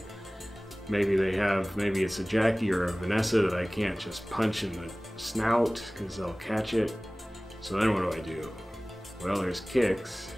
maybe they have maybe it's a Jacky or a Vanessa that I can't just punch in the snout because they'll catch it. So then what do I do? Well, there's kicks.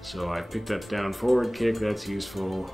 So I picked up down forward kick, that's useful.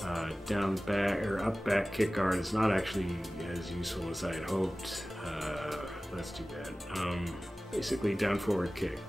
Uh, down back or up back kick guard is not actually as useful as I had hoped. Uh, that's too bad. Um, basically, down forward kick.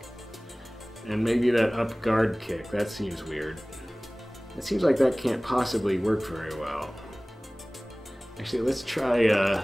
And maybe that up guard kick, that seems weird. It seems like that can't possibly work very well. Actually, let's try uh,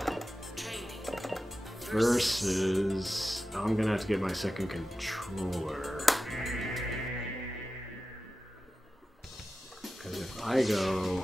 versus. I'm gonna have to get my second controller. Because if I go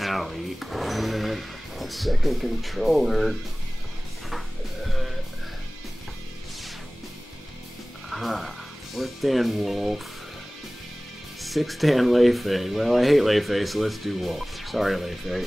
alley, and then the second controller. Uh, ah, fourth Dan Wolf. Six Dan Leifei. Well, I hate Leifei, so let's do Wolf. Sorry, Leifei.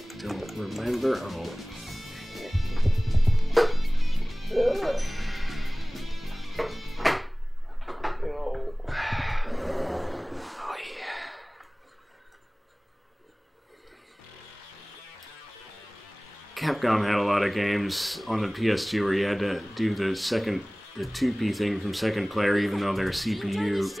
games on the PS2 where you had to do the second, the 2P thing from second player, even though they're CPU.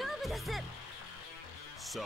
So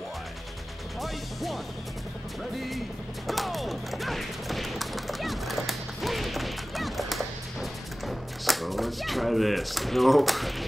what? Fight one. Ready, go! So let's try this. Nope. Oh.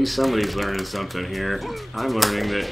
Least somebody's learning something here. I'm learning that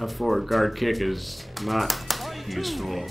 a forward guard kick is not useful.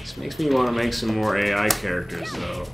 This makes me want to make some more AI characters, though.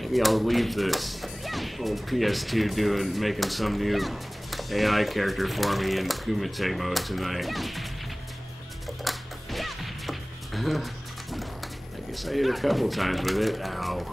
Maybe I'll leave this old PS2 doing making some new AI character for me in Kumite mode tonight. I hit a couple times with it. Ow.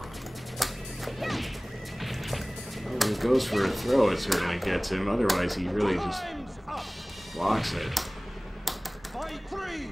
Well, when it goes for a throw, it certainly gets him. Otherwise, he really just blocks it. Fight three.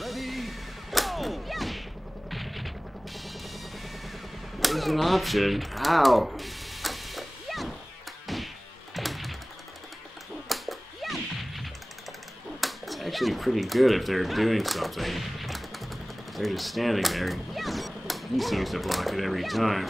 Ready, go! There's an option. Ow. It's actually pretty good if they're doing something. They're just standing there. He seems to block it every time.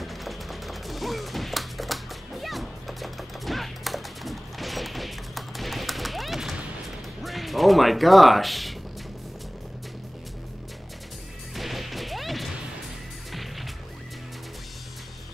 Oh my gosh!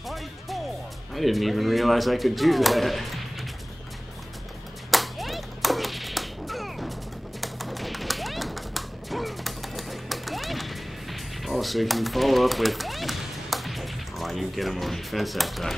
I didn't even realize I could do that. So if you follow up with... Oh, I didn't get him on defense that time.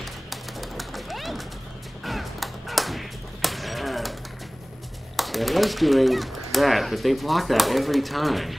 See, I was doing that, but they block that every time.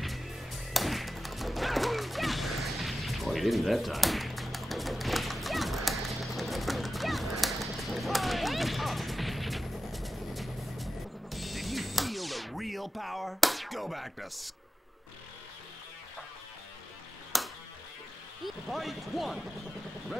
Oh, he didn't that time. Did you feel the real power? Go back to.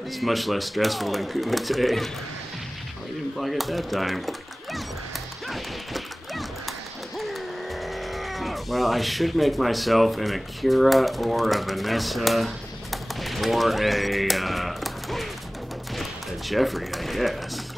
It's much less stressful than Kumite. Oh, he didn't block it that time. Well, I should make myself an Akira or a Vanessa or a, uh, a Jeffry, I guess.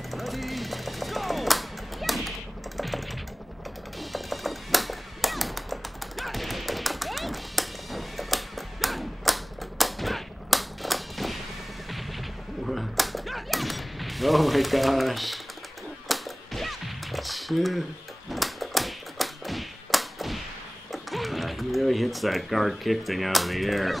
Guard kick thing out of the air.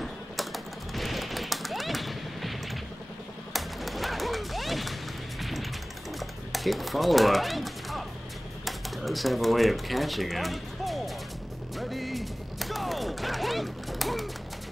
Kick follow-up does have a way of catching him.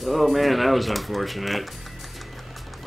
Oh man, that was unfortunate.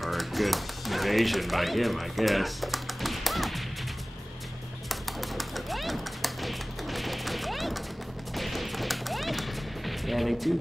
Or a good evasion by him, I guess.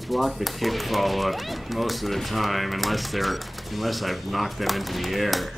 Block the kick follow-up most of the time, unless they're unless I've knocked them into the air.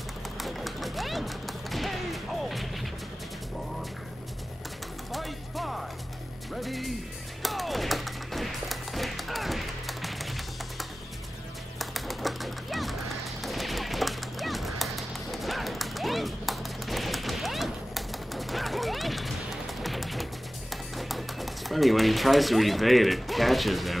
to evade, it catches him.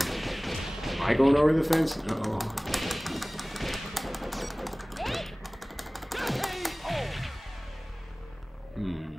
Am I going over the fence? No. Hmm.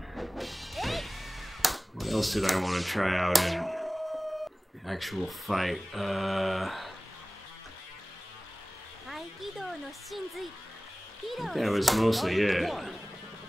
What else did I want to try out in actual fight? Uh... that was mostly it.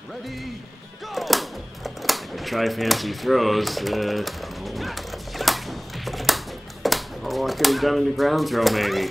Ready, go! I could try fancy throws. Uh, have done a ground throw maybe.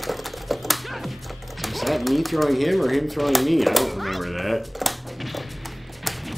Is that me throwing him or him throwing me? I don't remember that.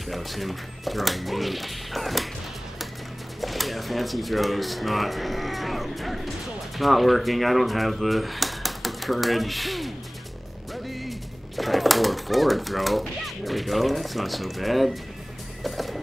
That was him throwing me. Yeah, fancy throws not not working. I don't have the, the courage. Try forward forward throw. There we go. That's not so bad.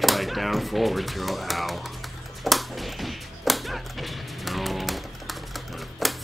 Try down forward throw. Ow.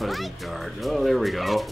Guard. Oh, there we go.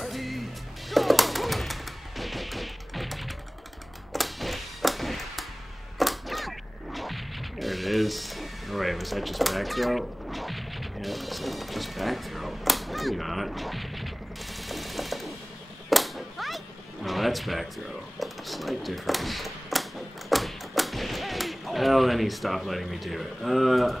Well, then he stopped letting me do it. Uh,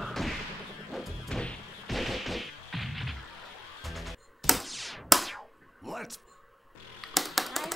Let's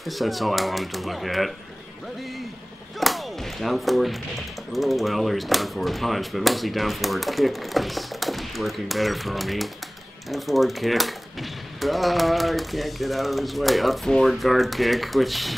guess that's all I wanted to look at. ready, go! Down forward. Oh well, there's down forward punch, but mostly down forward kick is working better for me. Down forward kick. Ah, I can't get out of his way. Up forward guard kick, which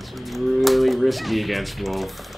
is really risky against Wolf.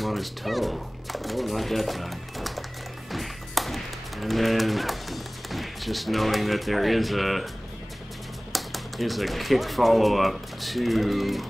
Him on his toe? Oh, not that time. And then just knowing that there is a is a kick follow up to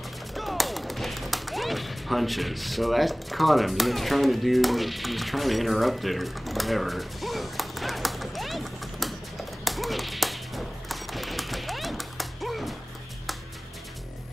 punches. So that caught him. He was trying to do he was trying to interrupt it or whatever.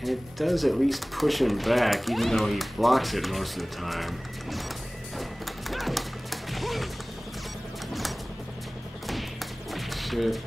It does at least push him back, even though he blocks it most of the time. Shit.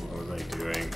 What was I doing?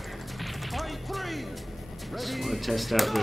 Just want to test out the.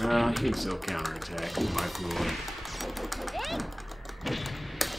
No, he can still counterattack. I fooling?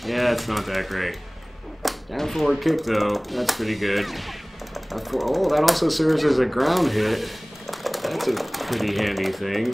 Yeah, it's not that great. Down forward kick though, that's pretty good. Oh, that also serves as a ground hit. That's a pretty handy thing.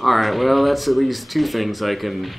Alright, well, that's at least two things I can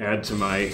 add to my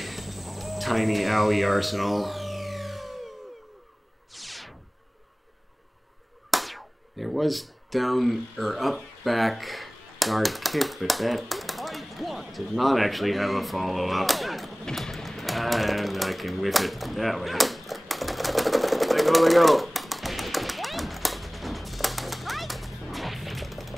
tiny owie arsenal. There was down or up back guard kick, but that did not actually have a follow up. And I can whiff it that way. Let go, let go.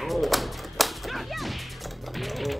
Oh.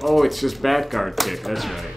Oh, it's just bat guard kick, that's right.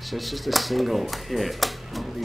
So it's just a single hit. I'll be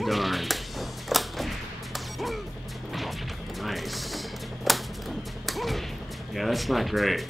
that's not great.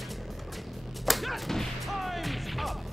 time's up,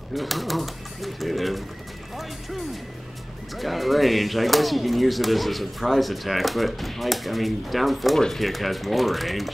Hit him. fight two, It's got range. I guess you can use it as a surprise attack, but like, I mean, down forward kick has more range.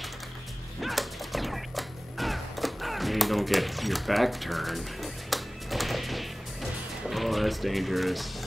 And you don't get your back turned. Oh, that's dangerous.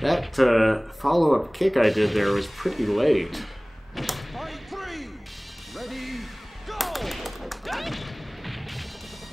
That uh, follow-up kick I did there was pretty late.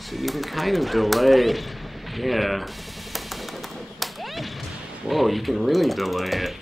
So you can kind of delay. Yeah. Whoa, you can really delay it.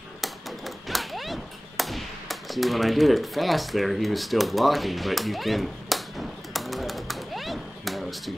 See, when I did it fast there, he was still blocking, but you can.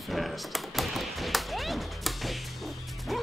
Fast.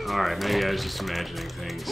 Alright, maybe I was just imagining things.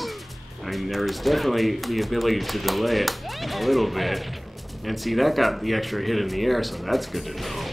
I mean, there was definitely the ability to delay it a little bit. And see, that got the extra hit in the air, so that's good to know.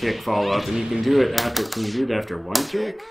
kick follow up, and you can do it after. Can you do it after one kick?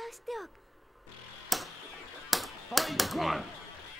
Fight one.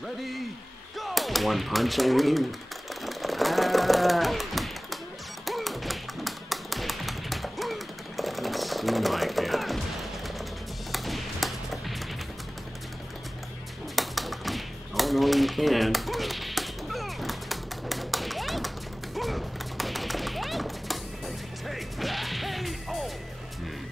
Ready, go. One punch, I mean.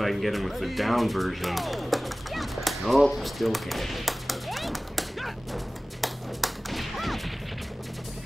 If I can get him with the down version. Nope, still can't.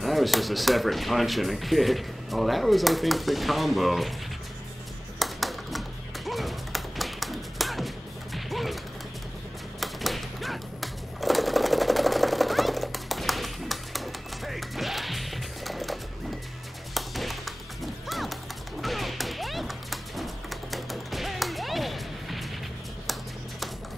That was just a separate punch and a kick. Oh, that was, I think, the combo.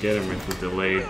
Get him with the delay.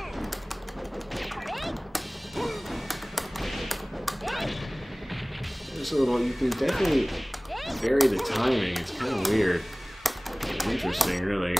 There's a little, you can definitely vary the timing. It's kind of weird. Interesting, really.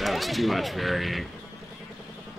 That was too much varying.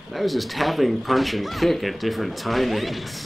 That was just tapping punch and kick at different timings.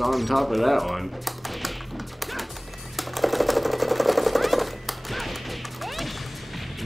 On top of that one.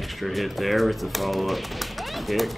Extra hit there with the follow-up kick.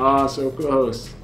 Ah, so close.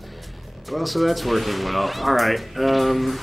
Well, so that's working well. Alright, um,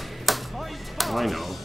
I know.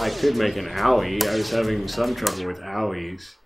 I could make an owie. I was having some trouble with owies.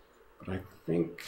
But I think...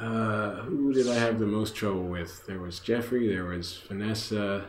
Uh, who did I have the most trouble with? There was Jeffry, there was Vanessa,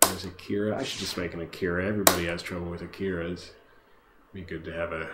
there was Akira. I should just make an Akira. Everybody has trouble with Akiras. Be good to have a,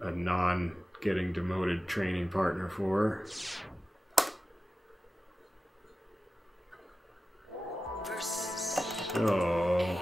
a non-getting demoted training partner for. So...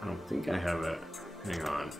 I don't think I have it. Hang on.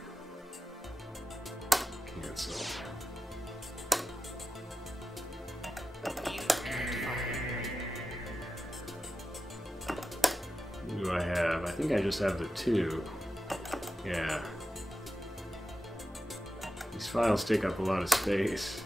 Cancel. Do I have? I think I just have the two. Yeah. These files take up a lot of space.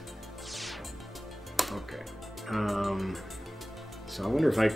Okay. Um, so I wonder if I...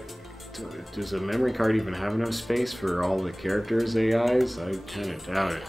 Does a memory card even have enough space for all the characters' AIs? I kind of doubt it.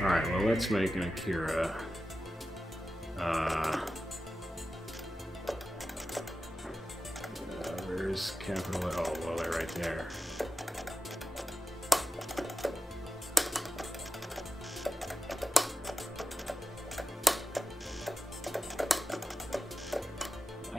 Alright, well let's make an Akira. Uh, uh, where's capital? Oh, well, they're right there.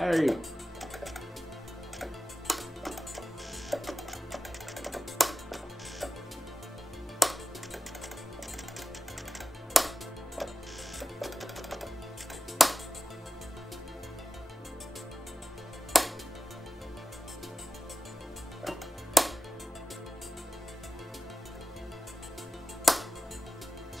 I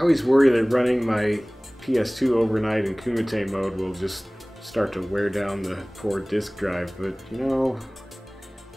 always worry that running my PS2 overnight in Kumite mode will just start to wear down the poor disk drive, but you know,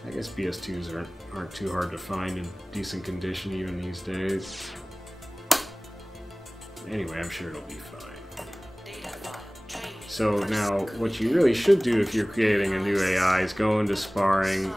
I guess PS2s aren't, aren't too hard to find in decent condition even these days. Anyway, I'm sure it'll be fine. So now, what you really should do if you're creating a new AI is go into sparring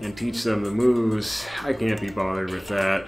and teach them the moves. I can't be bothered with that.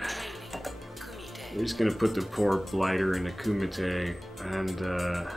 We're just gonna put the poor blighter into Kumite, and uh,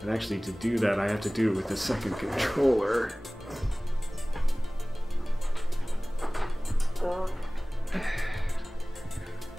and actually to do that, I have to do it with the second controller.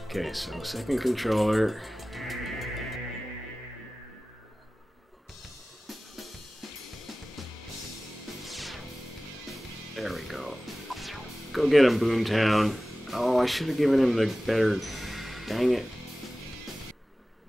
Okay, so second controller. There we go. Go get him, Boomtown. Oh, I should have given him the better. Dang it.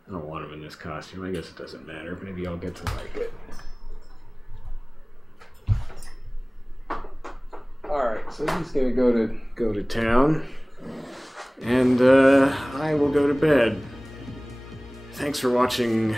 I don't want him in this costume. I guess it doesn't matter. Maybe I'll get to like it. Alright, so he's gonna go to go to town. And uh, I will go to bed. Thanks for watching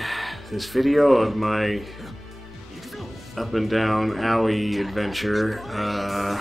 this video of my up and down alley adventure. Uh,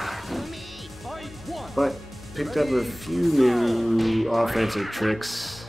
picked up a few new offensive tricks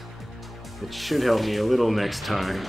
that should help me a little next time.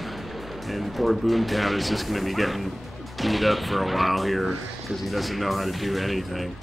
And poor Boomtown is just going to be getting beat up for a while here because he doesn't know how to do anything.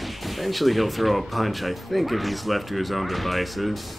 Eventually he'll throw a punch, I think, if he's left to his own devices.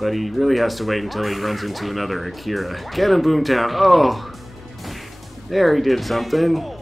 But he really has to wait until he runs into another Akira. Get him, Boomtown! Oh! There, he did something.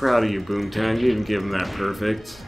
Proud of you, Boomtown. You didn't give him that perfect.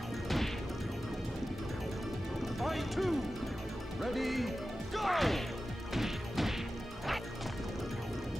Ready.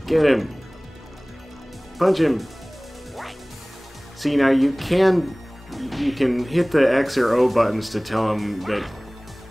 Get him. Punch him. See now you can you can hit the X or O buttons to tell him that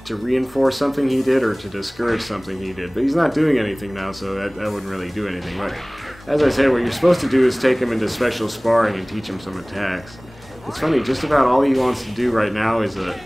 to reinforce something he did or to discourage something he did, but he's not doing anything now, so that, that wouldn't really do anything. But as I said, what you're supposed to do is take him into special sparring and teach him some attacks. It's funny, just about all he wants to do right now is a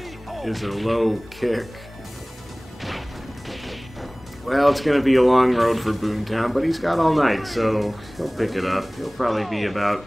is a low kick. Well, it's going to be a long road for Boomtown, but he's got all night, so he'll pick it up. He'll probably be about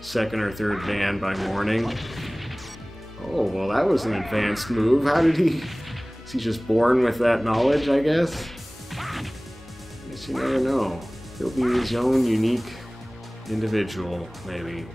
second or third dan by morning. Oh, well, that was an advanced move. How did he... Is he just born with that knowledge, I guess? Guess you never know. He'll be his own unique individual, maybe.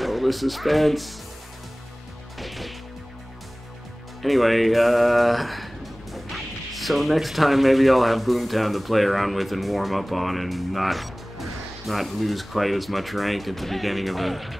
All the suspense. Anyway, uh... So next time maybe I'll have Boomtown to play around with and warm up on and not not lose quite as much rank at the beginning of a,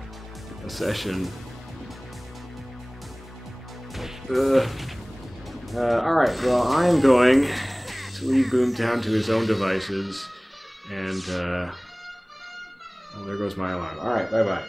a session. Uh, uh, Alright, well I'm going to leave Boomtown to his own devices and uh, well, there goes my alarm. Alright, bye bye.